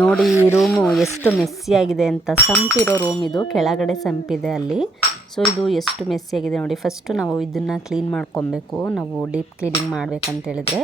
ನೋಡಿ, ಈ ರೂಮು ಎಷ್ಟು ಮೆಸ್ಸಿಯಾಗಿದೆ ಅಂತ ಸಂಪಿರೋ ರೂಮ್ ಇದು. ಕೆಳಗಡೆ ಸಂಪಿದೆ ಅಲ್ಲಿ. ಸೊ ಇದು ಎಷ್ಟು ಮೆಸ್ಸಿಯಾಗಿದೆ ನೋಡಿ. ಫಸ್ಟು ನಾವು ಇದನ್ನು ಕ್ಲೀನ್ ಮಾಡ್ಕೊಬೇಕು. ನಾವು ಡೀಪ್ ಕ್ಲೀನಿಂಗ್ ಮಾಡ್ಬೇಕಂತ ಹೇಳಿದ್ರೆ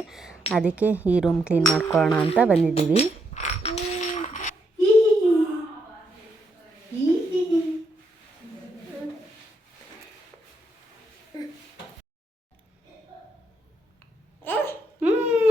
ಅದಕ್ಕೆ ಈ ರೂಮ್ ಕ್ಲೀನ್ ಮಾಡ್ಕೊಳ್ಳೋಣ ಅಂತ ಬಂದಿದ್ದೀವಿ.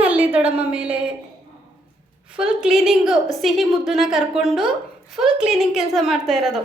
ಅಲ್ಲಿ ದೊಡ್ಡಮ್ಮ ಮೇಲೆ. ಫುಲ್ ಕ್ಲೀನಿಂಗು ಸಿಹಿ ಮುದ್ದನ್ನ ಕರ್ಕೊಂಡು ಫುಲ್ ಕ್ಲೀನಿಂಗ್ ಕೆಲಸ ಮಾಡ್ತಾ ಇರೋದು.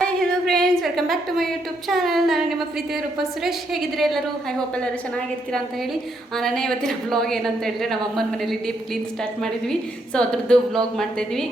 Hello friends welcome back to my YouTube channel ನಾನು ನಿಮ್ಮ ಪ್ರೀತಿಯ ರೂಪ ಸುರೇಶ್. ಹೇಗಿದ್ರೆ ಎಲ್ಲರೂ? ಐ ಹೋಪ್ ಎಲ್ಲರೂ ಚೆನ್ನಾಗಿರ್ತೀರಾ ಅಂತ ಹೇಳಿ. ನಾನೇ ಇವತ್ತಿನ ಬ್ಲಾಗ್ ಏನಂತ ಹೇಳಿದ್ರೆ ನಮ್ಮ ಅಮ್ಮನ ಮನೇಲಿ ಡೀಪ್ ಕ್ಲೀನ್ ಸ್ಟಾರ್ಟ್ ಮಾಡಿದ್ವಿ. ಸೊ ಅದ್ರದ್ದು ಬ್ಲಾಗ್ ಮಾಡ್ತಾಯಿದ್ವಿ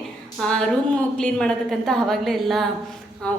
ರೂಮು ಕ್ಲೀನ್ ಮಾಡೋದಕ್ಕಂತ ಆವಾಗಲೇ ಎಲ್ಲ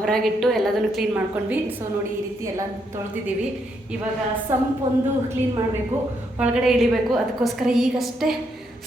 ಹೊರಗಿಟ್ಟು ಎಲ್ಲದನ್ನು ಕ್ಲೀನ್ ಮಾಡ್ಕೊಂಡ್ವಿ. ಸೊ ನೋಡಿ ಈ ರೀತಿ ಎಲ್ಲ ತೊಳೆದಿದ್ದೀವಿ. ಇವಾಗ ಸಂಪೊಂದು ಕ್ಲೀನ್ ಮಾಡಬೇಕು, ಒಳಗಡೆ ಇಳಿಬೇಕು. ಅದಕ್ಕೋಸ್ಕರ ಈಗಷ್ಟೇ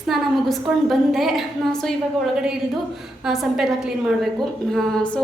ಸ್ನಾನ ಮುಗಿಸ್ಕೊಂಡು ಬಂದೆ. ಸೊ ಇವಾಗ ಒಳಗಡೆ ಇಳಿದು ಸಂಪೆಲ್ಲ ಕ್ಲೀನ್ ಮಾಡಬೇಕು. ಸೊ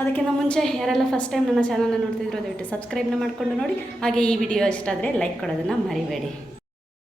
ಅದಕ್ಕಿಂತ ಮುಂಚೆ ಯಾರೆಲ್ಲ ಫಸ್ಟ್ ಟೈಮ್ ನನ್ನ ಚಾನಲ್ನ ನೋಡ್ತಿದ್ರು, ದಯವಿಟ್ಟು ಸಬ್ಸ್ಕ್ರೈಬ್ನ ಮಾಡಿಕೊಂಡು ನೋಡಿ. ಹಾಗೆ ಈ ವಿಡಿಯೋ ಇಷ್ಟ ಆದರೆ ಲೈಕ್ ಕೊಡೋದನ್ನು ಮರಿಬೇಡಿ.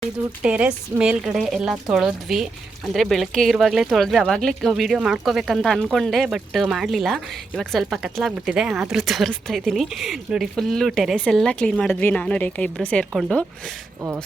ಇದು ಟೆರೆಸ್ ಮೇಲ್ಗಡೆ ಎಲ್ಲ ತೊಳೆದ್ವಿ. ಅಂದರೆ ಬೆಳಗ್ಗೆ ಇರುವಾಗಲೇ ತೊಳೆದ್ವಿ. ಆವಾಗಲೇ ವೀಡಿಯೋ ಮಾಡ್ಕೋಬೇಕಂತ ಅಂದ್ಕೊಂಡೆ ಬಟ್ ಮಾಡಲಿಲ್ಲ. ಇವಾಗ ಸ್ವಲ್ಪ ಕತ್ಲಾಗ್ಬಿಟ್ಟಿದೆ, ಆದರೂ ತೋರಿಸ್ತಾ ಇದ್ದೀನಿ. ನೋಡಿ ಫುಲ್ಲು ಟೆರೆಸ್ ಎಲ್ಲ ಕ್ಲೀನ್ ಮಾಡಿದ್ವಿ ನಾನು, ರೇಖಾ ಇಬ್ಬರು ಸೇರಿಕೊಂಡು.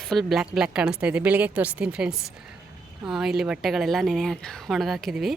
ಫುಲ್ ಬ್ಲ್ಯಾಕ್ ಬ್ಲ್ಯಾಕ್ ಕಾಣಿಸ್ತಾ ಇದೆ. ಬೆಳಿಗ್ಗೆ ತೋರಿಸ್ತೀನಿ ಫ್ರೆಂಡ್ಸ್ ಇಲ್ಲಿ ಬಟ್ಟೆಗಳೆಲ್ಲ ನೆನೆ ಒಣಗಾಕಿದ್ವಿ.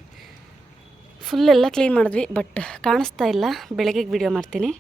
ಫುಲ್ ಎಲ್ಲ ಕ್ಲೀನ್ ಮಾಡಿದ್ವಿ ಬಟ್ ಕಾಣಿಸ್ತಾ ಇಲ್ಲ. ಬೆಳಗ್ಗೆಗೆ ವಿಡಿಯೋ ಮಾಡ್ತೀನಿ.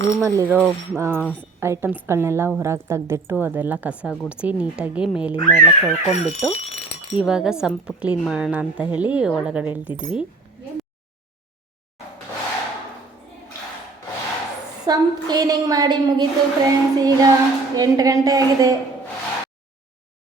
ರೂಮಲ್ಲಿರೋ ಐಟಮ್ಸ್ಗಳನ್ನೆಲ್ಲ ಹೊರಗೆ ತೆಗೆದಿಟ್ಟು ಅದೆಲ್ಲ ಕಸ ಗುಡಿಸಿ ನೀಟಾಗಿ ಮೇಲಿಂದ ಎಲ್ಲ ತೊಳ್ಕೊಂಡ್ಬಿಟ್ಟು ಇವಾಗ ಸಂಪ್ ಕ್ಲೀನ್ ಮಾಡೋಣ ಅಂತ ಹೇಳಿ ಒಳಗಡೆ ಇಳ್ದಿದ್ವಿ ಸಂಪ್ ಕ್ಲೀನಿಂಗ್ ಮಾಡಿ ಮುಗೀತು ಫ್ರೆಂಡ್ಸ್ ಈಗ ಎಂಟು ಗಂಟೆ ಆಗಿದೆ.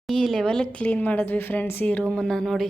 ಈ ಲೆವೆಲಿಗೆ ಕ್ಲೀನ್ ಮಾಡಿದ್ವಿ ಫ್ರೆಂಡ್ಸ್ ಈ ರೂಮನ್ನು ನೋಡಿ.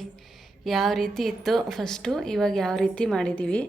ಯಾವ ರೀತಿ ಇತ್ತು? ಫಸ್ಟು ಇವಾಗ ಯಾವ ರೀತಿ ಮಾಡಿದ್ದೀವಿ?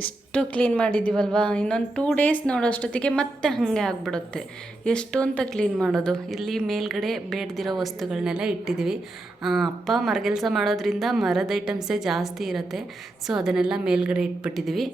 ಎಷ್ಟು ಕ್ಲೀನ್ ಮಾಡಿದ್ದೀವಲ್ವಾ? ಇನ್ನೊಂದು ಟೂ ಡೇಸ್ ನೋಡೋಷ್ಟೊತ್ತಿಗೆ ಮತ್ತೆ ಹಾಗೆ ಆಗ್ಬಿಡುತ್ತೆ. ಎಷ್ಟು ಅಂತ ಕ್ಲೀನ್ ಮಾಡೋದು? ಇಲ್ಲಿ ಮೇಲ್ಗಡೆ ಬೇಡದಿರೋ ವಸ್ತುಗಳನ್ನೆಲ್ಲ ಇಟ್ಟಿದ್ದೀವಿ. ಅಪ್ಪ ಮರಗೆಲಸ ಮಾಡೋದ್ರಿಂದ ಮರದ ಐಟಮ್ಸೇ ಜಾಸ್ತಿ ಇರುತ್ತೆ. ಸೊ ಅದನ್ನೆಲ್ಲ ಮೇಲ್ಗಡೆ ಇಟ್ಬಿಟ್ಟಿದ್ದೀವಿ.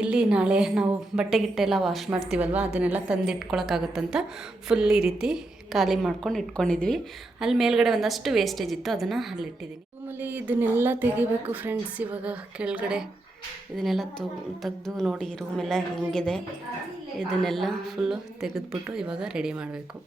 ಇಲ್ಲಿ ನಾಳೆ ನಾವು ಬಟ್ಟೆ ಗಿಟ್ಟೆಲ್ಲ ವಾಶ್ ಮಾಡ್ತೀವಲ್ವ? ಅದನ್ನೆಲ್ಲ ತಂದು ಫುಲ್ ಈ ರೀತಿ ಖಾಲಿ ಮಾಡ್ಕೊಂಡು ಇಟ್ಕೊಂಡಿದ್ವಿ ಅಲ್ಲಿ ಮೇಲ್ಗಡೆ ಒಂದಷ್ಟು ವೇಸ್ಟೇಜ್ ಇತ್ತು, ಅದನ್ನು ಅಲ್ಲಿಟ್ಟಿದ್ದೀನಿ. ರೂಮಲ್ಲಿ ಇದನ್ನೆಲ್ಲ ತೆಗಿಬೇಕು ಫ್ರೆಂಡ್ಸ್ ಇವಾಗ, ಕೆಳಗಡೆ. ಇದನ್ನೆಲ್ಲ ತೆಗೆದು ನೋಡಿ ರೂಮೆಲ್ಲ ಹೆಂಗಿದೆ. ಇದನ್ನೆಲ್ಲ ಫುಲ್ಲು ತೆಗೆದ್ಬಿಟ್ಟು ಇವಾಗ ರೆಡಿ ಮಾಡಬೇಕು.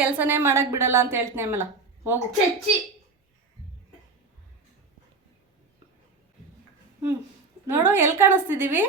ಕೆಲಸನೇ ಮಾಡಕ್ ಬಿಡಲ್ಲ ಅಂತ ಹೇಳ್ತೀನಿ ಆಮೇಲೆ ಹೋಗು. ಚಚ್ಚಿ. ಹ್ಞೂ ನೋಡು ಎಲ್ಲಿ ಕಾಣಿಸ್ತಿದ್ದೀವಿ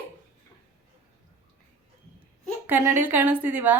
ಕನ್ನಡಿಲಿ ಕಾಣಿಸ್ತಿದೀವಾ?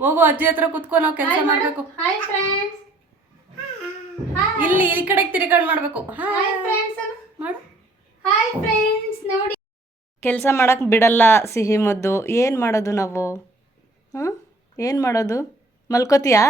ಹೋಗು ಅಜ್ಜಿ ಹತ್ರ ಕುತ್ಕೊಂಡು ನಾವು ಕೆಲಸ ಮಾಡಬೇಕು. ಇಲ್ಲಿ ಈ ಕಡೆಗೆ ತಿರ್ಗಾಡ್ ಮಾಡಬೇಕು. ಹಾಯ್ ಫ್ರೆಂಡ್ಸ್ ಮಾಡು. ಹಾಯ್ ಫ್ರೆಂಡ್ಸ್ ನೋಡಿ. ಕೆಲಸ ಮಾಡಕ್ಕೆ ಬಿಡಲ್ಲ ಸಿಹಿ ಮದ್ದು. ಏನು ಮಾಡೋದು ನಾವು? ಹಾಂ ಏನು ಮಾಡೋದು? ಮಲ್ಕೋತೀಯಾ?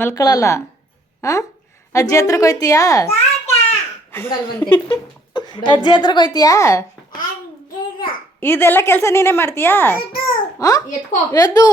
ಮಲ್ಕೊಳಲ್ಲ? ಹಾಂ? ಅಜ್ಜಿ ಹತ್ರಕ್ಕೆ ಹೋಯ್ತೀಯಾ? ಅಜ್ಜಿ ಹತ್ರಕ್ಕೆ ಹೋಯ್ತೀಯಾ? ಇದೆಲ್ಲ ಕೆಲಸ ನೀನೇ ಮಾಡ್ತೀಯಾ? ಹಾಂ? ಎದ್ದು. ಎತ್ತು.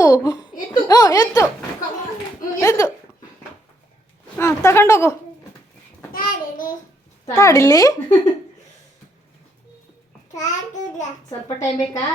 ಹ್ಞೂ ಎದ್ದು ಎದ್ದು. ಹಾಂ ತಗೊಂಡೋಗು. ತಾಡಿಲಿ? ಸ್ವಲ್ಪ ಟೈಮ್ ಬೇಕಾ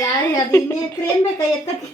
ಯಾರು ಅದು ಇನ್ನೇ ಕ್ರೇನ್ ಬೇಕಾ ಎತ್ತಕ್ಕೆ?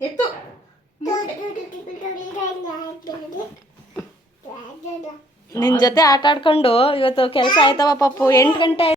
ಎತ್ತು ನಿನ್ನ ಜೊತೆ ಆಟ ಆಡ್ಕೊಂಡು ಇವತ್ತು ಕೆಲಸ ಆಯ್ತವ ಪಪ್ಪು ಎಂಟು ಗಂಟೆ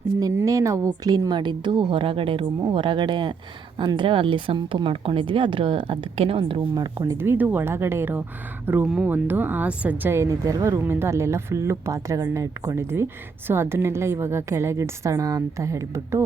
ನಿನ್ನೆ ನಾವು ಕ್ಲೀನ್ ಮಾಡಿದ್ದು ಹೊರಗಡೆ ರೂಮು ಹೊರಗಡೆ ಅಂದರೆ ಅಲ್ಲಿ ಸಂಪು ಮಾಡ್ಕೊಂಡಿದ್ವಿ. ಅದ್ರ ಅದಕ್ಕೇ ಒಂದು ರೂಮ್ ಮಾಡ್ಕೊಂಡಿದ್ವಿ. ಇದು ಒಳಗಡೆ ಇರೋ ರೂಮು ಒಂದು. ಆ ಸಜ್ಜ ಏನಿದೆ ಅಲ್ವಾ ರೂಮಿಂದ ಅಲ್ಲೆಲ್ಲ ಫುಲ್ಲು ಪಾತ್ರೆಗಳನ್ನ ಇಟ್ಕೊಂಡಿದ್ವಿ. ಸೊ ಅದನ್ನೆಲ್ಲ ಇವಾಗ ಕೆಳಗಿಡಿಸೋಣ ಅಂತ ಹೇಳಿಬಿಟ್ಟು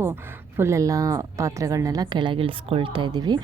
ಫುಲ್ಲೆಲ್ಲ ಪಾತ್ರೆಗಳನ್ನೆಲ್ಲ ಕೆಳಗಿಳಿಸ್ಕೊಳ್ತಾ ಇದ್ದೀವಿ.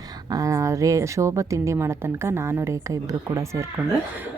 ರೇ, ಶೋಭಾ ತಿಂಡಿ ಮಾಡೋ ತನಕ ನಾನು, ರೇಖಾ ಇಬ್ಬರು ಕೂಡ ಸೇರಿಕೊಂಡು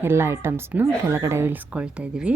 ಎಲ್ಲ ಐಟಮ್ಸ್ನು ಕೆಳಗಡೆ ಇಳಿಸ್ಕೊಳ್ತಾ ಇದ್ದೀವಿ.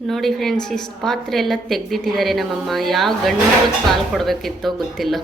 ನೋಡಿ ಫ್ರೆಂಡ್ಸ್ ಇಷ್ಟು ಪಾತ್ರೆ ಎಲ್ಲ ತೆಗ್ದಿಟ್ಟಿದ್ದಾರೆ ನಮ್ಮಮ್ಮ. ಯಾವ ಗಂಡು ಪಾಲು ಕೊಡಬೇಕಿತ್ತೋ ಗೊತ್ತಿಲ್ಲ.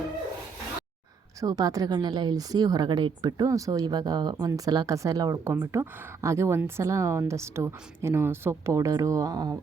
ಸೊ ಪಾತ್ರೆಗಳನ್ನೆಲ್ಲ ಇಳಿಸಿ ಹೊರಗಡೆ ಇಟ್ಬಿಟ್ಟು, ಸೊ ಇವಾಗ ಒಂದು ಸಲ ಕಸ ಎಲ್ಲ ಹೊಡ್ಕೊಂಬಿಟ್ಟು ಹಾಗೆ ಒಂದು ಸಲ ಒಂದಷ್ಟು ಏನು ಸೋಪ್ ಪೌಡರು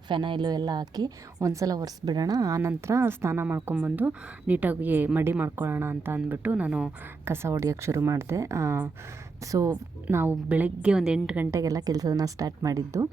ಫೆನೈಲು ಎಲ್ಲ ಹಾಕಿ ಒಂದು ಸಲ ಒರೆಸ್ಬಿಡೋಣ ಆನಂತರ ಸ್ನಾನ ಮಾಡ್ಕೊಂಬಂದು ನೀಟಾಗಿ ಮಡಿ ಮಾಡ್ಕೊಳ್ಳೋಣ ಅಂತ ಅಂದ್ಬಿಟ್ಟು ನಾನು ಕಸ ಹೊಡಿಯೋಕ್ಕೆ ಶುರು ಮಾಡಿದೆ. ಸೊ ನಾವು ಬೆಳಗ್ಗೆ ಒಂದು ಎಂಟು ಗಂಟೆಗೆಲ್ಲ ಕೆಲಸನ ಸ್ಟಾರ್ಟ್ ಮಾಡಿದ್ದು.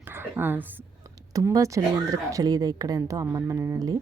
ತುಂಬ ಚಳಿ ಅಂದರೆ ಚಳಿ ಇದೆ ಈ ಕಡೆ ಅಂತೂ ಅಮ್ಮನ ಮನೆಯಲ್ಲಿ.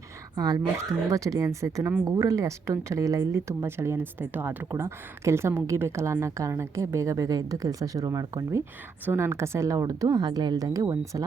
ಆಲ್ಮೋಸ್ಟ್ ತುಂಬ ಚಳಿ ಅನಿಸ್ತಾಯಿತ್ತು ನಮ್ಗೆ ಊರಲ್ಲಿ ಅಷ್ಟೊಂದು ಚಳಿ ಇಲ್ಲ. ಇಲ್ಲಿ ತುಂಬ ಚಳಿ ಅನಿಸ್ತಾಯಿತ್ತು ಆದರೂ ಕೂಡ ಕೆಲಸ ಮುಗಿಬೇಕಲ್ಲ ಅನ್ನೋ ಕಾರಣಕ್ಕೆ ಬೇಗ ಬೇಗ ಎದ್ದು ಕೆಲಸ ಶುರು ಮಾಡ್ಕೊಂಡ್ವಿ. ಸೊ ನಾನು ಕಸ ಎಲ್ಲ ಹೊಡೆದು ಆಗಲೇ ಹೇಳ್ದಂಗೆ ಒಂದು ಸಲ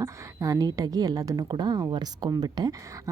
ನೀಟಾಗಿ ಎಲ್ಲದನ್ನು ಕೂಡ ಒರೆಸ್ಕೊಂಡ್ಬಿಟ್ಟೆ.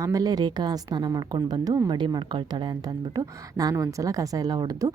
ಆಮೇಲೆ ರೇಖಾ ಸ್ನಾನ ಮಾಡ್ಕೊಂಡು ಬಂದು ಮಡಿ ಮಾಡ್ಕೊಳ್ತಾಳೆ ಅಂತ ಅಂದ್ಬಿಟ್ಟು ನಾನು ಒಂದು ಸಲ ಕಸ ಎಲ್ಲ ಹೊಡೆದು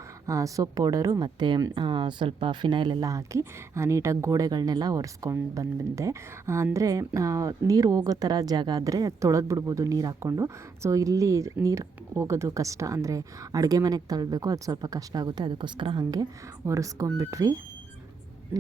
ಸೋಪ್ ಪೌಡರು ಮತ್ತು ಸ್ವಲ್ಪ ಫಿನೈಲ್ ಎಲ್ಲ ಹಾಕಿ ನೀಟಾಗಿ ಗೋಡೆಗಳನ್ನೆಲ್ಲ ಒರೆಸ್ಕೊಂಡು ಬಂದೆ. ಅಂದರೆ ನೀರು ಹೋಗೋ ಥರ ಜಾಗ ಆದರೆ ತೊಳೆದು ಬಿಡ್ಬೋದು ನೀರು ಹಾಕ್ಕೊಂಡು. ಸೊ ಇಲ್ಲಿ ನೀರು ಹೋಗೋದು ಕಷ್ಟ. ಅಂದರೆ ಅಡುಗೆ ಮನೆಗೆ ತಳ್ಳಬೇಕು ಅದು ಸ್ವಲ್ಪ ಕಷ್ಟ ಆಗುತ್ತೆ. ಅದಕ್ಕೋಸ್ಕರ ಹಾಗೆ ಒರೆಸ್ಕೊಂಬಿಟ್ವಿ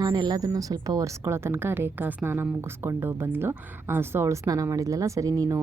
ನಾನು ಎಲ್ಲದನ್ನು ಸ್ವಲ್ಪ ಒರೆಸ್ಕೊಳ್ಳೋ ತನಕ ರೇಖಾ ಸ್ನಾನ ಮುಗಿಸ್ಕೊಂಡು ಬಂದಳು ಸೊ ಅವಳು ಸ್ನಾನ ಮಾಡಿದ್ಲಲ್ಲ, ಸರಿ ನೀನು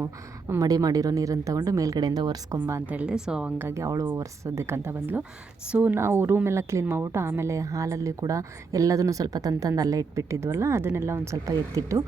ಮಡಿ ಮಾಡಿರೋ ನೀರನ್ನು ತಗೊಂಡು ಮೇಲ್ಗಡೆಯಿಂದ ಒರೆಸ್ಕೊಂಬ ಅಂತ ಹೇಳಿದೆ. ಸೊ ಹಂಗಾಗಿ ಅವಳು ಒರೆಸೋದಕ್ಕಂತ ಬಂದಳು ಸೊ ನಾವು ರೂಮೆಲ್ಲ ಕ್ಲೀನ್ ಮಾಡಿಬಿಟ್ಟು ಆಮೇಲೆ ಹಾಲಲ್ಲಿ ಕೂಡ ಎಲ್ಲದನ್ನು ಸ್ವಲ್ಪ ತಂದು ಅಲ್ಲೇ ಇಟ್ಬಿಟ್ಟಿದ್ವಲ್ಲ, ಅದನ್ನೆಲ್ಲ ಒಂದು ಸ್ವಲ್ಪ ಎತ್ತಿಟ್ಟು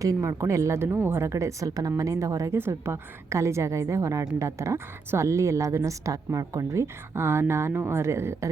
ಕ್ಲೀನ್ ಮಾಡ್ಕೊಂಡು ಎಲ್ಲದನ್ನು ಹೊರಗಡೆ ಸ್ವಲ್ಪ ನಮ್ಮ ಮನೆಯಿಂದ ಹೊರಗೆ ಸ್ವಲ್ಪ ಖಾಲಿ ಜಾಗ ಇದೆ ಹೊರಾಂಡ ಥರ ಸೊ ಅಲ್ಲಿ ಎಲ್ಲದನ್ನು ಸ್ಟಾಕ್ ಮಾಡ್ಕೊಂಡ್ವಿ. ನಾನು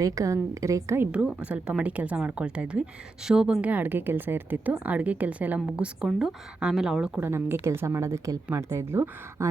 ರೇಖಾ ರೇಖಾ ಇಬ್ಬರು ಸ್ವಲ್ಪ ಮಡಿ ಕೆಲಸ ಮಾಡ್ಕೊಳ್ತಾ ಇದ್ವಿ. ಶೋಭಂಗೆ ಅಡುಗೆ ಕೆಲಸ ಇರ್ತಿತ್ತು. ಅಡುಗೆ ಕೆಲಸ ಎಲ್ಲ ಮುಗಿಸ್ಕೊಂಡು ಆಮೇಲೆ ಅವಳು ಕೂಡ ನಮಗೆ ಕೆಲಸ ಮಾಡೋದಕ್ಕೆ ಹೆಲ್ಪ್ ಮಾಡ್ತಾಯಿದ್ಲು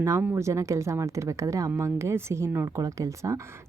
ನಾವು ಮೂರು ಜನ ಕೆಲಸ ಮಾಡ್ತಿರ್ಬೇಕಾದ್ರೆ ಅಮ್ಮಂಗೆ ಸಿಹಿ ನೋಡ್ಕೊಳ್ಳೋ ಕೆಲಸ.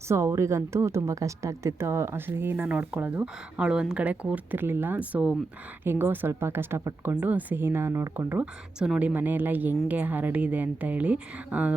ಸೊ ಅವರಿಗಂತೂ ತುಂಬ ಕಷ್ಟ ಆಗ್ತಿತ್ತು ಸಿಹಿನ ನೋಡ್ಕೊಳ್ಳೋದು. ಅವಳು ಒಂದು ಕಡೆ ಕೂರ್ತಿರ್ಲಿಲ್ಲ. ಸೊ ಹೆಂಗೋ ಸ್ವಲ್ಪ ಕಷ್ಟಪಟ್ಕೊಂಡು ಸಿಹಿನ ನೋಡಿಕೊಂಡ್ರು. ಸೊ ನೋಡಿ ಮನೆಯೆಲ್ಲ ಹೆಂಗೆ ಹರಡಿದೆ ಅಂತ ಹೇಳಿ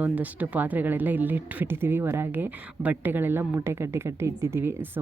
ಒಂದಷ್ಟು ಪಾತ್ರೆಗಳೆಲ್ಲ ಇಲ್ಲಿ ಇಟ್ಬಿಟ್ಟಿದ್ದೀವಿ ಹೊರಗೆ. ಬಟ್ಟೆಗಳೆಲ್ಲ ಮೂಟೆ ಕಟ್ಟಿ ಕಟ್ಟಿ ಇಟ್ಟಿದ್ದೀವಿ ಸೊ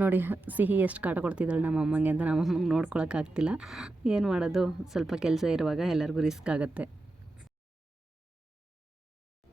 ನೋಡಿ, ಸಿಹಿ ಎಷ್ಟು ಕಾಟ ಕೊಡ್ತಿದ್ದಾಳೆ ನಮ್ಮ ಅಮ್ಮಂಗೆ ಅಂತ ನಮ್ಮ ಅಮ್ಮಂಗೆ ನೋಡ್ಕೊಳಕ್ಕಾಗ್ತಿಲ್ಲ ಏನು ಮಾಡೋದು? ಸ್ವಲ್ಪ ಕೆಲಸ ಇರುವಾಗ ಎಲ್ಲರಿಗೂ ರಿಸ್ಕ್ ಆಗುತ್ತೆ.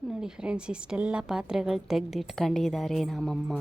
ನೋಡಿ ಫ್ರೆಂಡ್ಸ್, ಇಷ್ಟೆಲ್ಲ ಪಾತ್ರೆಗಳು ತೆಗೆದಿಟ್ಕೊಂಡಿದ್ದಾರೆ ನಮ್ಮಮ್ಮ.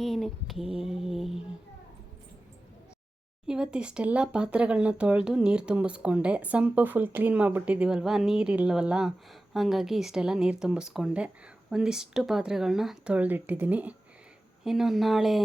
ಏನಕ್ಕೆ? ಇವತ್ತಿಷ್ಟೆಲ್ಲ ಪಾತ್ರೆಗಳನ್ನ ತೊಳೆದು ನೀರು ತುಂಬಿಸ್ಕೊಂಡೆ. ಸಂಪು ಫುಲ್ ಕ್ಲೀನ್ ಮಾಡಿಬಿಟ್ಟಿದ್ದೀವಲ್ವ? ನೀರಿಲ್ಲವಲ್ಲ ಹಾಗಾಗಿ ಇಷ್ಟೆಲ್ಲ ನೀರು ತುಂಬಿಸ್ಕೊಂಡೆ. ಒಂದಿಷ್ಟು ಪಾತ್ರೆಗಳನ್ನ ತೊಳೆದಿಟ್ಟಿದ್ದೀನಿ. ಇನ್ನು ನಾಳೆ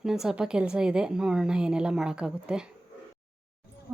ಇನ್ನೊಂದು ಸ್ವಲ್ಪ ಕೆಲಸ ಇದೆ. ನೋಡೋಣ ಏನೆಲ್ಲ ಮಾಡೋಕ್ಕಾಗುತ್ತೆ.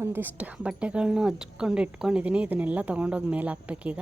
ಒಂದಿಷ್ಟು ಬಟ್ಟೆಗಳನ್ನ ಹಚ್ಕೊಂಡು ಇಟ್ಕೊಂಡಿದ್ದೀನಿ. ಇದನ್ನೆಲ್ಲ ತೊಗೊಂಡೋಗಿ ಮೇಲೆ ಹಾಕ್ಬೇಕೀಗ.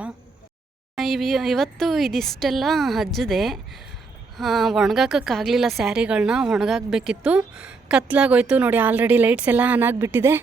ಇವಿ ಇವತ್ತು ಇದಿಷ್ಟೆಲ್ಲ ಹಜ್ಜಿದೆ ಒಣಗಾಕಕ್ಕಾಗಲಿಲ್ಲ ಸ್ಯಾರಿಗಳನ್ನ ಒಣಗಾಕಬೇಕಿತ್ತು. ಕತ್ಲಾಗೋಯ್ತು ನೋಡಿ ಆಲ್ರೆಡಿ ಲೈಟ್ಸ್ ಎಲ್ಲ ಆನ್ ಆಗಿಬಿಟ್ಟಿದೆ.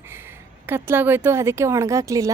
ಕತ್ಲಾಗೋಯ್ತು, ಅದಕ್ಕೆ ಒಣಗಾಕಲಿಲ್ಲ.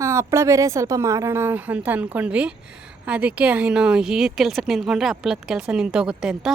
ಹಪ್ಳ ಬೇರೆ ಸ್ವಲ್ಪ ಮಾಡೋಣ ಅಂತ ಅಂದ್ಕೊಂಡ್ವಿ ಅದಕ್ಕೆ ಇನ್ನು ಈ ಕೆಲ್ಸಕ್ಕೆ ನಿಂತ್ಕೊಂಡ್ರೆ ಹಪ್ಳದ ಕೆಲಸ ನಿಂತೋಗುತ್ತೆ ಅಂತ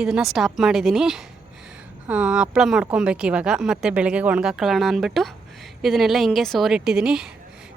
ಇದನ್ನು ಸ್ಟಾಪ್ ಮಾಡಿದ್ದೀನಿ ಹಪ್ಪಳ ಮಾಡ್ಕೊಬೇಕು ಇವಾಗ, ಮತ್ತು ಬೆಳಗ್ಗೆ ಒಣಗಾಕೊಳ್ಳೋಣ ಅಂದ್ಬಿಟ್ಟು ಇದನ್ನೆಲ್ಲ ಹಿಂಗೆ ಸೋರಿಟ್ಟಿದ್ದೀನಿ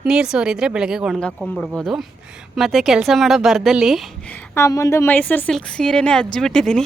ನೀರು ಸೋರಿದರೆ ಬೆಳಗ್ಗೆ ಒಣಗಾಕೊಂಬಿಡ್ಬೋದು ಮತ್ತು ಕೆಲಸ ಮಾಡೋ ಬರದಲ್ಲಿ ಅಮ್ಮಂದು ಮೈಸೂರು ಸಿಲ್ಕ್ ಸೀರೆನೇ ಹಜ್ಜಿಬಿಟ್ಟಿದ್ದೀನಿ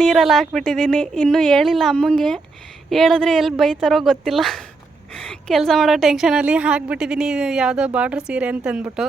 ನೀರಲ್ಲಿ ಹಾಕ್ಬಿಟ್ಟಿದ್ದೀನಿ ಇನ್ನೂ ಹೇಳಿಲ್ಲ ಅಮ್ಮಂಗೆ. ಹೇಳಿದ್ರೆ ಎಲ್ಲಿ ಬೈತಾರೋ ಗೊತ್ತಿಲ್ಲ. ಕೆಲಸ ಮಾಡೋ ಟೆನ್ಷನಲ್ಲಿ ಹಾಕ್ಬಿಟ್ಟಿದ್ದೀನಿ ಯಾವುದೋ ಬಾರ್ಡ್ರ್ ಸೀರೆ ಅಂತಂದ್ಬಿಟ್ಟು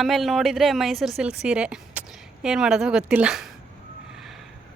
ಆಮೇಲೆ ನೋಡಿದರೆ ಮೈಸೂರು ಸಿಲ್ಕ್ ಸೀರೆ. ಏನು ಮಾಡೋದೋ ಗೊತ್ತಿಲ್ಲ.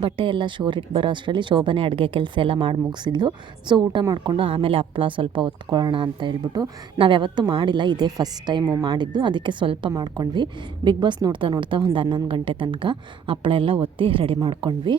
ಬಟ್ಟೆ ಎಲ್ಲ ಶೋರಿಟ್ಟು ಬರೋ ಅಷ್ಟರಲ್ಲಿ ಶೋಭನೆ ಅಡುಗೆ ಕೆಲಸ ಎಲ್ಲ ಮಾಡಿ ಮುಗಿಸಿದ್ಲು. ಸೊ ಊಟ ಮಾಡಿಕೊಂಡು ಆಮೇಲೆ ಹಪ್ಪಳ ಸ್ವಲ್ಪ ಒತ್ಕೊಳ್ಳೋಣ ಅಂತ ಹೇಳ್ಬಿಟ್ಟು ನಾವು ಯಾವತ್ತೂ ಮಾಡಿಲ್ಲ, ಇದೇ ಫಸ್ಟ್ ಟೈಮು ಮಾಡಿದ್ದು. ಅದಕ್ಕೆ ಸ್ವಲ್ಪ ಮಾಡ್ಕೊಂಡ್ವಿ. ಬಿಗ್ ಬಾಸ್ ನೋಡ್ತಾ ನೋಡ್ತಾ ಒಂದು ಹನ್ನೊಂದು ಗಂಟೆ ತನಕ ಹಪ್ಪಳ ಎಲ್ಲ ಒತ್ತಿ ರೆಡಿ ಮಾಡ್ಕೊಂಡ್ವಿ.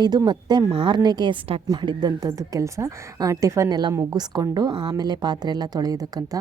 ಇದು ಮತ್ತೆ ಮಾರನೆಗೆ ಸ್ಟಾರ್ಟ್ ಮಾಡಿದ್ದಂಥದ್ದು ಕೆಲಸ. ಟಿಫನ್ ಎಲ್ಲ ಮುಗಿಸ್ಕೊಂಡು ಆಮೇಲೆ ಪಾತ್ರೆ ಎಲ್ಲ ತೊಳೆಯೋದಕ್ಕಂತ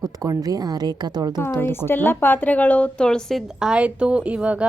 ಕುತ್ಕೊಂಡ್ವಿ. ಆ, ರೇಖಾ ತೊಳೆದು ಇಷ್ಟೆಲ್ಲ ಪಾತ್ರೆಗಳು ತೊಳ್ಸಿದ್ದು ಆಯಿತು. ಇವಾಗ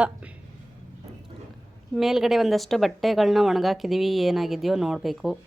ಮೇಲ್ಗಡೆ ಒಂದಷ್ಟು ಬಟ್ಟೆಗಳನ್ನ ಒಣಗಾಕಿದ್ದೀವಿ ಏನಾಗಿದೆಯೋ ನೋಡಬೇಕು.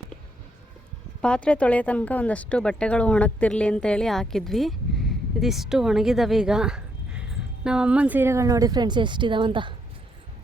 ಪಾತ್ರೆ ತೊಳೆಯೋ ತನಕ ಒಂದಷ್ಟು ಬಟ್ಟೆಗಳು ಒಣಗ್ತಿರ್ಲಿ ಅಂತ ಹೇಳಿ ಹಾಕಿದ್ವಿ. ಇದಿಷ್ಟು ಒಣಗಿದಾವೆ ಈಗ ನಮ್ಮ ಅಮ್ಮನ ಸೀರೆಗಳು ನೋಡಿ ಫ್ರೆಂಡ್ಸ್ ಎಷ್ಟಿದಾವಂತ.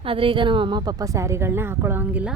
ಆದರೆ ಈಗ ನಮ್ಮ ಅಮ್ಮ ಪಪ್ಪ ಸ್ಯಾರಿಗಳನ್ನೇ ಹಾಕೊಳ್ಳೋ ಹಂಗಿಲ್ಲ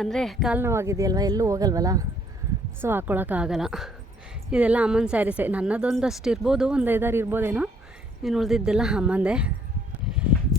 ಅಂದರೆ ಕಾಲು ನೋವಾಗಿದೆಯಲ್ವ, ಎಲ್ಲೂ ಹೋಗಲ್ವಲ್ಲ? ಸೊ ಹಾಕ್ಕೊಳಕ್ಕಾಗಲ್ಲ ಇದೆಲ್ಲ ಅಮ್ಮನ ಸ್ಯಾರೀಸೆ ನನ್ನದೊಂದಷ್ಟು ಇರ್ಬೋದು, ಒಂದು ಐದಾರು ಇರ್ಬೋದೇನೋ? ಇನ್ನು ಉಳಿದಿದ್ದೆಲ್ಲ ಅಮ್ಮಂದೇ.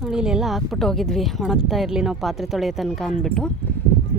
ನೋಡಿ, ಇಲ್ಲೆಲ್ಲ ಹಾಕ್ಬಿಟ್ಟು ಹೋಗಿದ್ವಿ. ಒಣಗ್ತಾ ಇರಲಿ, ನಾವು ಪಾತ್ರೆ ತೊಳೆಯೋ ತನಕ ಅಂದ್ಬಿಟ್ಟು.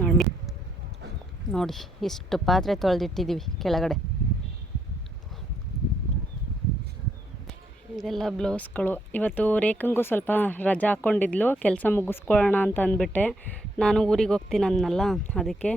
ನೋಡಿ ನೋಡಿ, ಇಷ್ಟು ಪಾತ್ರೆ ತೊಳೆದಿಟ್ಟಿದ್ದೀವಿ ಕೆಳಗಡೆ. ಇದೆಲ್ಲ ಬ್ಲೌಸ್ಗಳು. ಇವತ್ತು ರೇಖಂಗೂ ಸ್ವಲ್ಪ ರಜಾ ಹಾಕ್ಕೊಂಡಿದ್ಲು ಕೆಲಸ ಮುಗಿಸ್ಕೊಳ್ಳೋಣ ಅಂತ ಅಂದ್ಬಿಟ್ಟೆ. ನಾನು ಊರಿಗೆ ಹೋಗ್ತೀನಿ ಅನ್ನಲ್ಲ, ಅದಕ್ಕೆ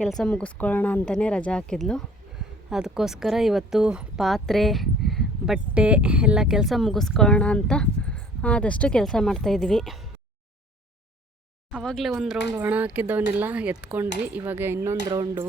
ಕೆಲಸ ಮುಗಿಸ್ಕೊಳ್ಳೋಣ ಅಂತಲೇ ರಜಾ ಹಾಕಿದ್ಲು. ಅದಕ್ಕೋಸ್ಕರ ಇವತ್ತು ಪಾತ್ರೆ, ಬಟ್ಟೆ ಎಲ್ಲ ಕೆಲಸ ಮುಗಿಸ್ಕೊಳ್ಳೋಣ ಅಂತ ಆದಷ್ಟು ಕೆಲಸ ಮಾಡ್ತಾಯಿದ್ವಿ ಆವಾಗಲೇ ಒಂದು ರೌಂಡ್ ಒಣ ಹಾಕಿದ್ದವನ್ನೆಲ್ಲ ಎತ್ಕೊಂಡ್ವಿ. ಇವಾಗ ಇನ್ನೊಂದು ರೌಂಡು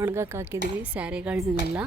ಒಣಗಕ್ಕೆ ಹಾಕಿದ್ವಿ ಸ್ಯಾರಿಗಳನ್ನೆಲ್ಲ.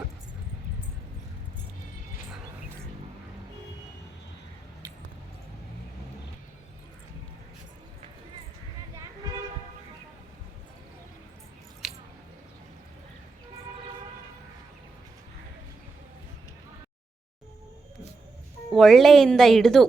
ಒಳ್ಳೆಯಿಂದ ಹಿಡಿದು,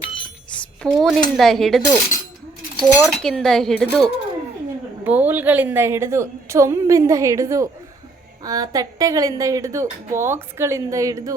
ಸ್ಪೂನಿಂದ ಹಿಡಿದು, ಫೋರ್ಕಿಂದ ಹಿಡಿದು, ಬೌಲ್ಗಳಿಂದ ಹಿಡಿದು, ಚೊಂಬಿಂದ ಹಿಡಿದು ತಟ್ಟೆಗಳಿಂದ ಹಿಡಿದು, ಬಾಕ್ಸ್ಗಳಿಂದ ಹಿಡಿದು,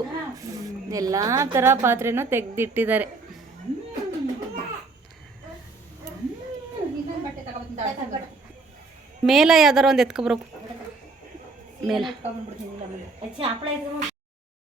ಎಲ್ಲ ಥರ ಪಾತ್ರೆನೂ ತೆಗೆದಿಟ್ಟಿದ್ದಾರೆ. ಮೇಲೆ ಯಾವ್ದಾರು ಒಂದು ಎತ್ಕೊಬ್ರು ಮೇಲೆ.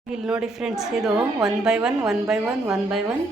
ಇಲ್ಲಿ ನೋಡಿ ಫ್ರೆಂಡ್ಸ್ ಇದು one by one one by one one by one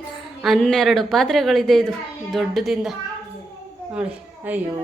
ಹನ್ನೆರಡು ಪಾತ್ರೆಗಳಿದೆ ಇದು, ದೊಡ್ಡದಿಂದ. ನೋಡಿ, ಅಯ್ಯೋ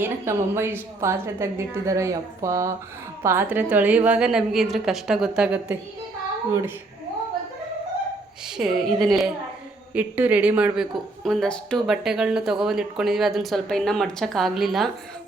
ಏನಕ್ಕೆ ನಮ್ಮಮ್ಮ ಇಷ್ಟು ಪಾತ್ರೆ ತೆಗ್ದಿಟ್ಟಿದಾರೋ, ಯಪ್ಪ. ಪಾತ್ರೆ ತೊಳೆಯುವಾಗ ನಮಗೆ ಇದ್ರ ಕಷ್ಟ ಗೊತ್ತಾಗುತ್ತೆ. ನೋಡಿ, ಶೇ, ಇದನ್ನೇ ಇಟ್ಟು ರೆಡಿ ಮಾಡಬೇಕು. ಒಂದಷ್ಟು ಬಟ್ಟೆಗಳನ್ನ ತೊಗೊಬಂದು ಇಟ್ಕೊಂಡಿದ್ವಿ, ಅದನ್ನು ಸ್ವಲ್ಪ ಇನ್ನೂ ಮಡ್ಚೋಕ್ಕಾಗಲಿಲ್ಲ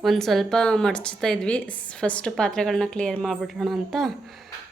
ಒಂದು ಸ್ವಲ್ಪ ಮಡ್ಚ್ತಾ ಇದ್ವಿ. ಫಸ್ಟ್ ಪಾತ್ರೆಗಳನ್ನ ಕ್ಲಿಯರ್ ಮಾಡಿಬಿಡೋಣ ಅಂತ.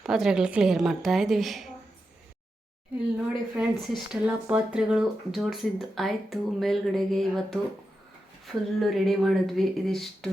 ಪಾತ್ರೆಗಳು ಕ್ಲಿಯರ್ ಮಾಡ್ತಾ ಇದ್ದೀವಿ. ಇಲ್ಲಿ ನೋಡಿ ಫ್ರೆಂಡ್ಸ್ ಇಷ್ಟೆಲ್ಲ ಪಾತ್ರೆಗಳು ಜೋಡಿಸಿದ್ದು ಆಯಿತು. ಮೇಲ್ಗಡೆಗೆ ಇವತ್ತು ಫುಲ್ಲು ರೆಡಿ ಮಾಡಿದ್ವಿ. ಇದಿಷ್ಟೂ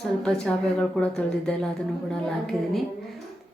ಸ್ವಲ್ಪ ಚಾಪೆಗಳು ಕೂಡ ತೊಳೆದಿದ್ದೆ. ಅಲ್ಲ ಅದನ್ನು ಕೂಡ ಅಲ್ಲಿ ಹಾಕಿದ್ದೀನಿ.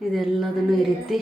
ಇದೆಲ್ಲದನ್ನು ಈ ರೀತಿ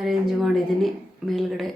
ಅರೇಂಜ್ ಮಾಡಿದ್ದೀನಿ ಮೇಲ್ಗಡೆ.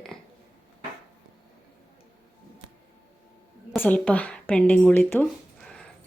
ಸ್ವಲ್ಪ ಪೆಂಡಿಂಗ್ ಉಳಿತು.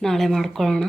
ನಾಳೆ ಮಾಡ್ಕೊಳ್ಳೋಣ.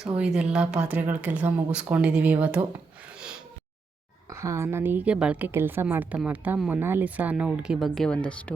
ಸೊ ಇದೆಲ್ಲ ಪಾತ್ರೆಗಳ ಕೆಲಸ ಮುಗಿಸ್ಕೊಂಡಿದ್ದೀವಿ ಇವತ್ತು. ಹಾಂ, ನಾನು ಹೀಗೆ ಬಳಕೆ ಕೆಲಸ ಮಾಡ್ತಾ ಮಾಡ್ತಾ ಮೊನಾಲಿಸಾ ಅನ್ನೋ ಹುಡುಗಿ ಬಗ್ಗೆ ಒಂದಷ್ಟು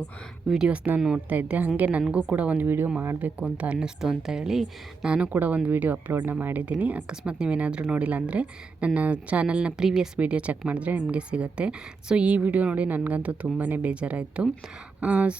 ವೀಡಿಯೋಸ್ನ ನೋಡ್ತಾ ಇದ್ದೆ. ಹಾಗೆ ನನಗೂ ಕೂಡ ಒಂದು ವೀಡಿಯೋ ಮಾಡಬೇಕು ಅಂತ ಅನ್ನಿಸ್ತು ಅಂತ ಹೇಳಿ ನಾನು ಕೂಡ ಒಂದು ವೀಡಿಯೋ ಅಪ್ಲೋಡ್ನ ಮಾಡಿದ್ದೀನಿ. ಅಕಸ್ಮಾತ್ ನೀವೇನಾದರೂ ನೋಡಿಲ್ಲ ಅಂದರೆ ನನ್ನ ಚಾನಲ್ನ ಪ್ರೀವಿಯಸ್ ವೀಡಿಯೋ ಚೆಕ್ ಮಾಡಿದ್ರೆ ನಿಮಗೆ ಸಿಗುತ್ತೆ. ಸೊ ಈ ವಿಡಿಯೋ ನೋಡಿ ನನಗಂತೂ ತುಂಬಾ ಬೇಜಾರಾಯಿತು.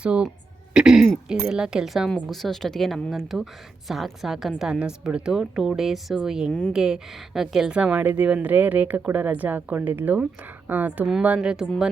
ಸೊ ಇದೆಲ್ಲ ಕೆಲಸ ಮುಗಿಸೋ ಅಷ್ಟೊತ್ತಿಗೆ ನಮಗಂತೂ ಸಾಕು ಸಾಕಂತ ಅನ್ನಿಸ್ಬಿಡ್ತು. ಟೂ ಡೇಸು ಹೆಂಗೆ ಕೆಲಸ ಮಾಡಿದ್ದೀವಿ ಅಂದರೆ ರೇಖಾ ಕೂಡ ರಜಾ ಹಾಕ್ಕೊಂಡಿದ್ಲು. ತುಂಬ ಅಂದರೆ ತುಂಬಾ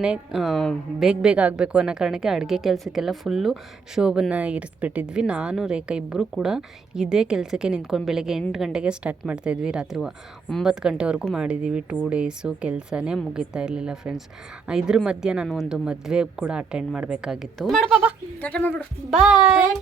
ಬೇಗ ಬೇಗ ಆಗಬೇಕು ಅನ್ನೋ ಕಾರಣಕ್ಕೆ ಅಡುಗೆ ಕೆಲಸಕ್ಕೆಲ್ಲ ಫುಲ್ಲು ಶೋಭನ್ನ ಇರಿಸ್ಬಿಟ್ಟಿದ್ವಿ. ನಾನು ರೇಖಾ ಇಬ್ಬರು ಕೂಡ ಇದೇ ಕೆಲಸಕ್ಕೆ ನಿಂತ್ಕೊಂಡು ಬೆಳಗ್ಗೆ ಎಂಟು ಗಂಟೆಗೆ ಸ್ಟಾರ್ಟ್ ಮಾಡ್ತಾಯಿದ್ವಿ ರಾತ್ರಿ ಒಂಬತ್ತು ಗಂಟೆವರೆಗೂ ಮಾಡಿದ್ದೀವಿ ಟೂ ಡೇಸು ಕೆಲಸನೇ ಮುಗಿತಾ ಇರಲಿಲ್ಲ ಫ್ರೆಂಡ್ಸ್ ಇದ್ರ ಮಧ್ಯೆ ನಾನು ಒಂದು ಮದುವೆ ಕೂಡ ಅಟೆಂಡ್ ಮಾಡಬೇಕಾಗಿತ್ತು. ಬಾಯ್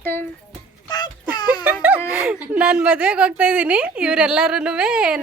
ನಾನು ಮದುವೆಗೆ ಹೋಗ್ತಾ ಇದ್ದೀನಿ ಇವರೆಲ್ಲರೂ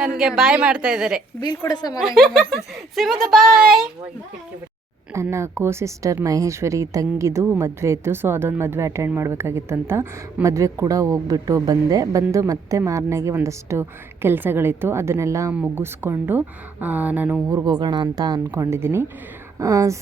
ನನಗೆ ಬಾಯ್ ಮಾಡ್ತಾ ಇದ್ದಾರೆ ಬೀಳ್ಕೊಡ ಸಿಗುದ ಬಾಯ್. ನನ್ನ ಕೋ ಸಿಸ್ಟರ್ ಮಹೇಶ್ವರಿ ತಂಗಿದು ಮದುವೆ ಇತ್ತು. ಸೊ ಅದೊಂದು ಮದುವೆ ಅಟೆಂಡ್ ಮಾಡಬೇಕಾಗಿತ್ತಂತ ಮದುವೆಗೆ ಕೂಡ ಹೋಗ್ಬಿಟ್ಟು ಬಂದೆ. ಬಂದು ಮತ್ತೆ ಮಾರನೆಗೆ ಒಂದಷ್ಟು ಕೆಲಸಗಳಿತ್ತು. ಅದನ್ನೆಲ್ಲ ಮುಗಿಸ್ಕೊಂಡು ನಾನು ಊರಿಗೆ ಹೋಗೋಣ ಅಂತ ಅಂದ್ಕೊಂಡಿದ್ದೀನಿ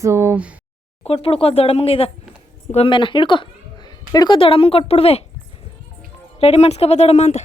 ಸೊ ಕೊಟ್ಬಿಡ್ಕೋ ದೊಡ್ಡಮ್ಮಂಗೆ ಇದ. ಗೊಂಬೆನ ಹಿಡ್ಕೊ. ಹಿಡ್ಕೊ ದೊಡ್ಡಮ್ಮಂಗೆ ಕೊಟ್ಬಿಡ್ವೆ. ರೆಡಿ ಮಾಡಿಸ್ಕೊಬ ದೊಡ್ಡಮ್ಮ ಅಂತ.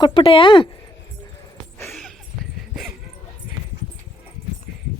ಕೊಟ್ಬಿಟ್ಟೆಯಾ?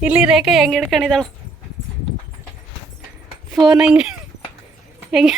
ಇಲ್ಲಿ ರೇಖೆ ಹೆಂಗೆ ಹಿಡ್ಕೊಂಡಿದ್ದಾಳು? ಫೋನ್ ಹೆಂಗೆ ಹೆಂಗೆ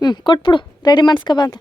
ಹ್ಞೂ ಕೊಟ್ಬಿಡು, ರೆಡಿ ಮಾಡಿಸ್ಕೊಬ ಅಂತ.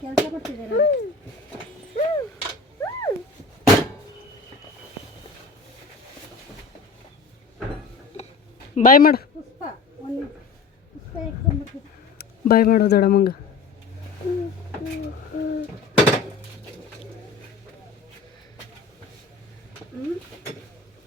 ಕೆಲಸ ಕೊಡ್ತಿದ್ದಾರೆ? ಬಾಯ್ ಮಾಡು. ಬಾಯ್ ಮಾಡು ದೊಡ್ಡಮ್ಮಂಗ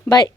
ಬಾಯ್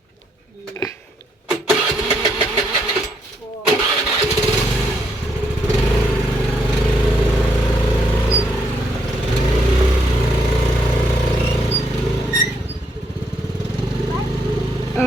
ಹ್ಞೂ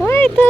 ಹೋಯ್ತು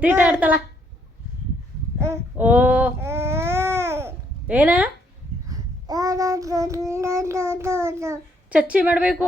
ತೀಟ ಆಡ್ತಾಳ ಓ ಏನ ಚಚ್ಚಿ ಮಾಡಬೇಕು.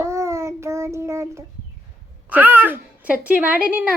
ಚಚ್ಚಿ ಚಚ್ಚಿ ಮಾಡಿ ನಿನ್ನ.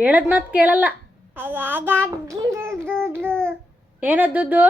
ಹೇಳದ್ ಮಾತು ಕೇಳಲ್ಲ. ಏನದ್ದು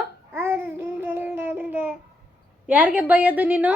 ಯಾರಿಗೆ ಬೈಯೋದು ನೀನು?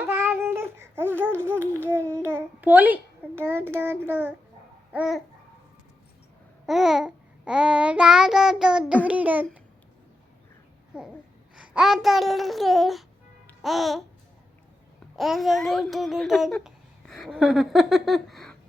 ಪೋಲಿ.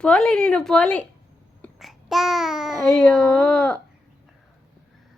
ಪೋಲಿ ನೀನು ಪೋಲಿ ಅಯ್ಯೋ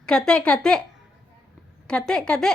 ಕತೆ ಕತೆ ಕತೆ ಕತೆ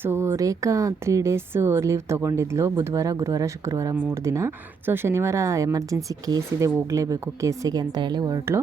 so Rekha three days leave ತೊಗೊಂಡಿದ್ಲು. ಬುಧವಾರ, ಗುರುವಾರ, ಶುಕ್ರವಾರ ಮೂರು ದಿನ. ಸೊ ಶನಿವಾರ ಎಮರ್ಜೆನ್ಸಿ ಕೇಸ್ ಇದೆ. ಹೋಗಲೇಬೇಕು ಕೇಸಿಗೆ ಅಂತ ಹೇಳಿ ಹೊರಟ್ಲು.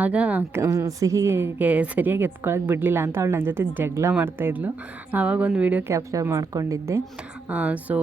ಆಗ ಸಿಹಿಗೆ ಸರಿಯಾಗಿ ಎತ್ಕೊಳಕ್ಕೆ ಬಿಡಲಿಲ್ಲ ಅಂತ ಅವಳು ನನ್ನ ಜೊತೆ ಜಗಳ ಮಾಡ್ತಾಯಿದ್ಲು ಆವಾಗ ಒಂದು ವಿಡಿಯೋ ಕ್ಯಾಪ್ಚರ್ ಮಾಡ್ಕೊಂಡಿದ್ದೆ. ಸೊ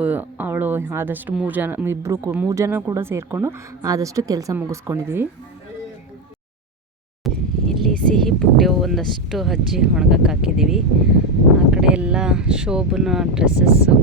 ಅವಳು ಆದಷ್ಟು ಮೂರು ಜನ ಇಬ್ಬರು ಮೂರು ಜನ ಕೂಡ ಸೇರಿಕೊಂಡು ಆದಷ್ಟು ಕೆಲಸ ಮುಗಿಸ್ಕೊಂಡಿದ್ವಿ. ಇಲ್ಲಿ ಸಿಹಿ ಪುಟ್ಟೆವು ಒಂದಷ್ಟು ಹಜ್ಜಿ ಒಣಗಕ್ಕೆ ಹಾಕಿದ್ದೀವಿ. ಆ ಕಡೆ ಎಲ್ಲ ಶೋಭನ ಡ್ರೆಸ್ಸಸ್ಸು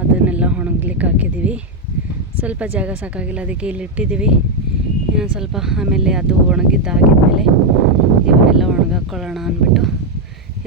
ಅದನ್ನೆಲ್ಲ ಒಣಗ್ಲಿಕ್ಕೆ ಹಾಕಿದ್ದೀವಿ. ಸ್ವಲ್ಪ ಜಾಗ ಸಾಕಾಗಿಲ್ಲ, ಅದಕ್ಕೆ ಇಲ್ಲಿ ಇಟ್ಟಿದ್ದೀವಿ. ಇನ್ನೊಂದು ಸ್ವಲ್ಪ ಆಮೇಲೆ ಅದು ಒಣಗಿದ್ದಾಗಿದ್ಮೇಲೆ ಇವನ್ನೆಲ್ಲ ಒಣಗಾಕ್ಕೊಳ್ಳೋಣ ಅಂದ್ಬಿಟ್ಟು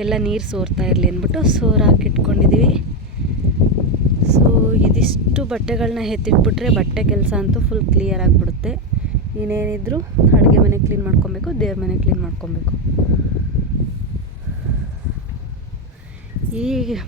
ಎಲ್ಲ ನೀರು ಸೋರ್ತಾ ಇರಲಿ ಅಂದ್ಬಿಟ್ಟು ಸೋರ್ ಹಾಕಿಟ್ಕೊಂಡಿದ್ದೀವಿ ಸೊ ಇದಿಷ್ಟು ಬಟ್ಟೆಗಳನ್ನ ಎತ್ತಿಟ್ಬಿಟ್ರೆ ಬಟ್ಟೆ ಕೆಲಸ ಅಂತೂ ಫುಲ್ ಕ್ಲಿಯರ್ ಆಗಿಬಿಡುತ್ತೆ. ಇನ್ನೇನಿದ್ರು ಅಡುಗೆ ಮನೆ ಕ್ಲೀನ್ ಮಾಡ್ಕೊಬೇಕು, ದೇವ್ರ ಮನೆ ಕ್ಲೀನ್ ಮಾಡ್ಕೊಬೇಕು. ಈ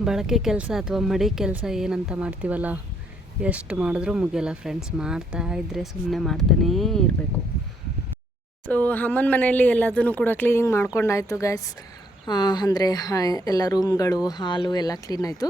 ಬಳಕೆ ಕೆಲಸ ಅಥವಾ ಮಡಿ ಕೆಲಸ ಏನಂತ ಮಾಡ್ತೀವಲ್ಲ, ಎಷ್ಟು ಮಾಡಿದ್ರೂ ಮುಗಿಯಲ್ಲ ಫ್ರೆಂಡ್ಸ್ ಮಾಡ್ತಾ ಇದ್ದರೆ ಸುಮ್ಮನೆ ಮಾಡ್ತಾನೇ ಇರಬೇಕು. ಸೊ ಅಮ್ಮನ ಮನೆಯಲ್ಲಿ ಎಲ್ಲದನ್ನು ಕೂಡ ಕ್ಲೀನಿಂಗ್ ಮಾಡ್ಕೊಂಡಾಯಿತು ಗ್ಯಾಸ್ ಅಂದರೆ ಎಲ್ಲ ರೂಮ್ಗಳು ಹಾಲು ಎಲ್ಲ ಕ್ಲೀನ್ ಆಯಿತು.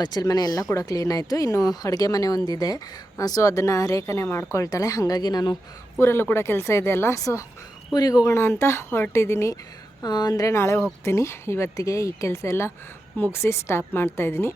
ಬಚ್ಚಲ ಮನೆ ಎಲ್ಲ ಕೂಡ ಕ್ಲೀನ್ ಆಯಿತು. ಇನ್ನು ಅಡುಗೆ ಮನೆ ಒಂದಿದೆ. ಸೊ ಅದನ್ನು ರೇಖನೆ ಮಾಡ್ಕೊಳ್ತಾಳೆ. ಹಾಗಾಗಿ ನಾನು ಊರಲ್ಲೂ ಕೂಡ ಕೆಲಸ ಇದೆ ಅಲ್ಲ ಸೊ ಊರಿಗೆ ಹೋಗೋಣ ಅಂತ ಹೊರಟಿದ್ದೀನಿ. ಅಂದರೆ ನಾಳೆ ಹೋಗ್ತೀನಿ. ಇವತ್ತಿಗೆ ಈ ಕೆಲಸ ಎಲ್ಲ ಮುಗಿಸಿ ಸ್ಟಾಪ್ ಮಾಡ್ತಾಯಿದ್ದೀನಿ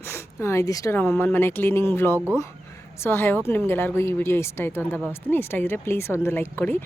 ಇದಿಷ್ಟು ನಮ್ಮಮ್ಮನ ಮನೆ cleaning vlog. So I hope ನಿಮ್ಗೆಲ್ಲರಿಗೂ ಈ ವಿಡಿಯೋ ಇಷ್ಟ ಆಯಿತು ಅಂತ ಭಾವಿಸ್ತೀನಿ. ಇಷ್ಟ ಆಗಿದ್ರೆ ಪ್ಲೀಸ್ ಒಂದು ಲೈಕ್ ಕೊಡಿ.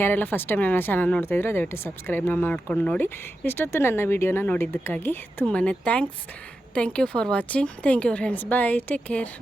ಯಾರೆಲ್ಲ ಫಸ್ಟ್ ಟೈಮ್ ನನ್ನ ಚಾನಲ್ ನೋಡ್ತಾ ಇದ್ರು ದಯವಿಟ್ಟು ಸಬ್ಸ್ಕ್ರೈಬ್ನ ಮಾಡ್ಕೊಂಡು ನೋಡಿ. ಇಷ್ಟೊತ್ತು ನನ್ನ ವಿಡಿಯೋನ ನೋಡಿದ್ದಕ್ಕಾಗಿ ತುಂಬಾ thanks thank you for watching thank you friends bye take care